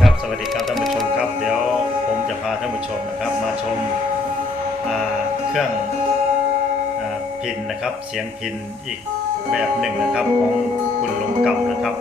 ครับสวัสดีครับท่านผู้ชมครับ เดี๋ยวผมจะพาท่านผู้ชมนะครับ มาชมาเครื่องอพินนะครับ เสียงพินอีกแบบหนึ่งนะครับของคุณลุงกำนะครับ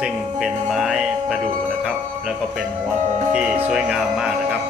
ซึ่งเป็นไม้ประดู่นะครับ แล้วก็เป็นหัวหงที่สวยงามมากนะครับ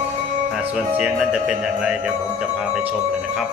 ส่วนเสียงนั้นจะเป็นอย่างไร เดี๋ยวผมจะพาไปชมเลยนะครับ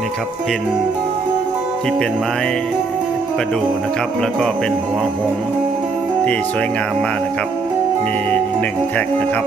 นี่ครับพินที่เป็นไม้ ประดู่นะครับ แล้วก็เป็นหัวหงที่สวยงามมากนะครับ มีหนึ่งแท็กนะครับ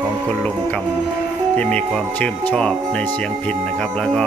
ของคุณลุงกำที่มีความชื่นชอบในเสียงพินนะครับ แล้วก็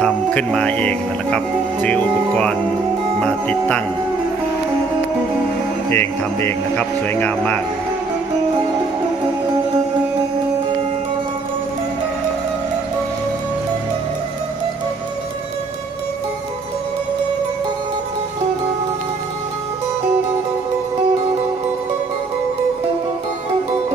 ทำขึ้นมาเองนะครับ ซื้ออุปกรณ์มาติดตั้ง เองทำเองนะครับ สวยงามมาก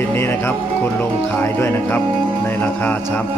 พินนี้นะครับ คุณลงขายด้วยนะครับ ในราคา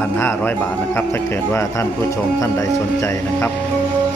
3,500 บาทนะครับ ถ้าเกิดว่าท่านผู้ชมท่านใดสนใจนะครับ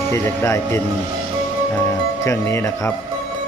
ที่จะได้พินเเครื่องนี้นะครับ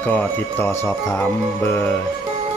ก็ติดต่อสอบถามเบอร์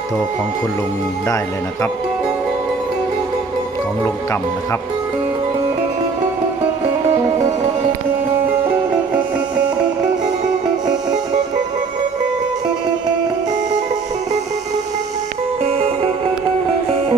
โทรของคุณลุงได้เลยนะครับ ของลุงกำนะครับ ครั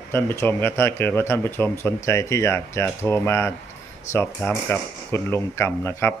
บท่านผู้ชมครับถ้าเกิดว่าท่านผู้ชมสนใจที่อยากจะโทรมา สอบถามกับคุณลุงกำนะครับ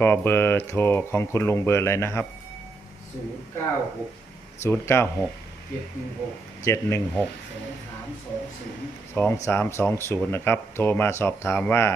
ก็เบอร์โทรของคุณลุงเบอร์อะไรนะครับ ศูนย์เก้าหก096 เจ็ดหนึ่งหก716 สองสามสองศูนย์2320 นะครับ โทรมาสอบถามว่า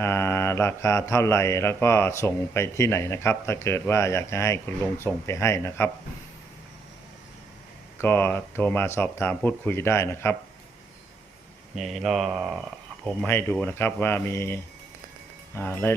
อ่า ราคาเท่าไหร่ แล้วก็ส่งไปที่ไหนนะครับ ถ้าเกิดว่าอยากจะให้คุณลุงส่งไปให้นะครับ ก็โทรมาสอบถามพูดคุยได้นะครับ นี่ก็ผ มให้ดูนะครับว่ามี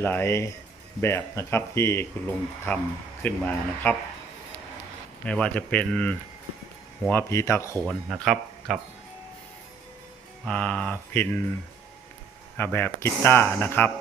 หลาย ๆ แบบนะครับที่คุณลุงทำขึ้นมานะครับ ไม่ว่าจะเป็นหัวผีตาโขนนะครับกับพินแบบกีตาร์นะครับ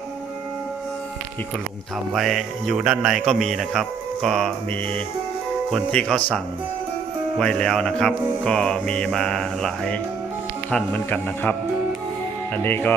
ที่คุณลุงทำไว้อยู่ด้านในก็มีนะครับ ก็มีคนที่เขาสั่งไว้แล้วนะครับ ก็มีมาหลายท่านเหมือนกันนะครับ อันนี้ก็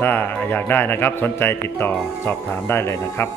ถ้าอยากได้นะครับสนใจติดต่อสอบถามได้เลยนะครับ